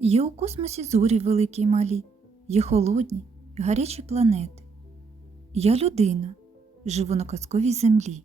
Є у космосі зорі великі й малі, є холодні гарячі планети. Я людина, живу на казковій землі,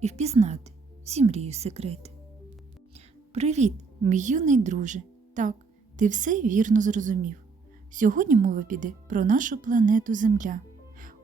і впізнати всі мрію секрети. Привіт, мій юний друже. Так, ти все вірно зрозумів. Сьогодні мова піде про нашу планету Земля.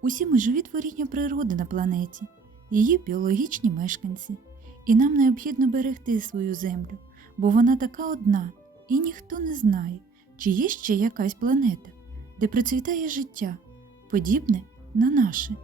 Усі ми живі творіння природи на планеті, її біологічні мешканці. І нам необхідно берегти свою землю, бо вона така одна, і ніхто не знає, чи є ще якась планета, де процвітає життя, подібне на наше.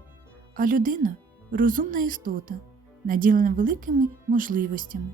А людина розумна істота, наділена великими можливостями,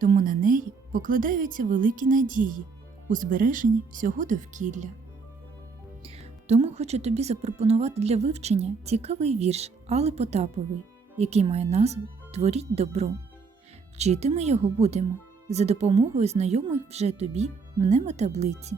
тому на неї покладаються великі надії у збереженні всього довкілля. Тому хочу тобі запропонувати для вивчення цікавий вірш Алли Потапової, який має назву Творіть добро. Вчити ми його будемо за допомогою знайомих вже тобі мнемотаблиці.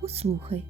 Послухай.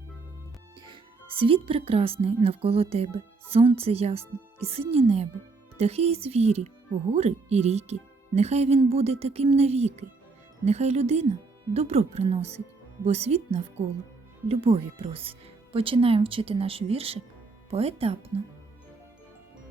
Світ прекрасний навколо тебе, сонце ясне і синє небо, птахи і звірі, гори і ріки. Нехай він буде таким навіки, нехай людина добро приносить, бо світ навколо любові просить. Починаємо вчити наш віршик поетапно.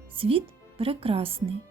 Світ прекрасний.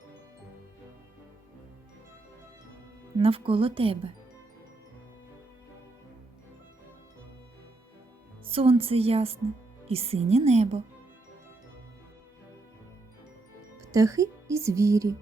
Навколо тебе. Сонце ясне і синє небо. Птахи і звірі.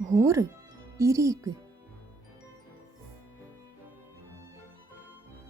Гори і ріки.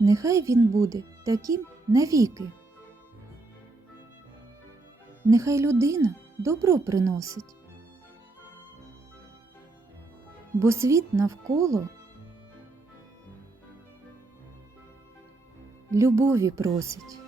Нехай він буде таким навіки. Нехай людина добро приносить, бо світ навколо любові просить.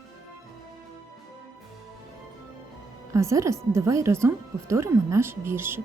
А зараз давай разом повторимо наш віршик.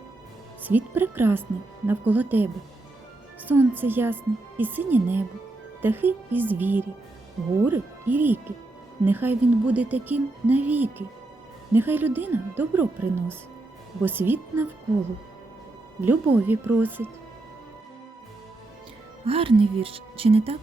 Світ прекрасний навколо тебе, сонце ясне і синє небо, птахи і звірі, гори і ріки. Нехай він буде таким навіки. Нехай людина добро приносить, бо світ навколо любові просить. Гарний вірш, чи не так?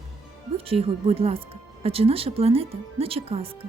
Вивчи його, будь ласка, адже наша планета наче казка,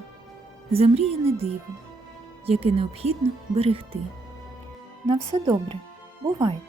замріяне диво, яке необхідно берегти. На все добре, бувай!